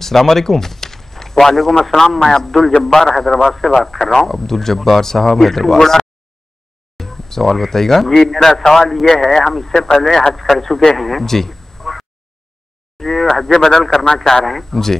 अलैक्म वालेकुम। अस्सलाम मैं अब्दुल जब्बार हैदराबाद से बात कर रहा हूँ। अब्दुल जब्बार साहब हैदराबाद सवाल बताइएगा। जी मेरा सवाल ये है हम इससे पहले हज कर चुके हैं। जी। ये हज बदल करना चाह रहे हैं। जी।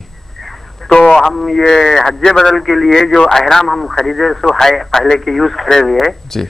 तो हम ये हज बदल के लिए जो अहराम हम खरीदे सो है पहले के यूज़ करे हुए जी।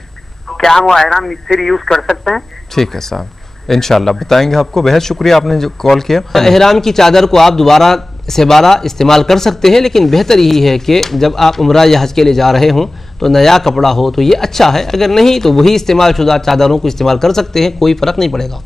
क्या हम वो अहराम फिर यूज़ कर सकते हैं? ठीक है साहब। इनशाला बताएँगे आपको। बेहद शुक्रिया आपने जो कॉल किया। एहराम की चादर को आप दोबारा से बारा इस्तेमाल कर सकते हैं, लेकिन बेहतर यही है कि जब आप उम्र या हज के लिए जा रहे हों तो नया कपड़ा हो तो ये अच्छा है। अगर नहीं तो वही इस्तेमाल शुदा चादरों को इस्तेमाल कर सकते हैं, कोई फ़र्क नहीं पड़ेगा।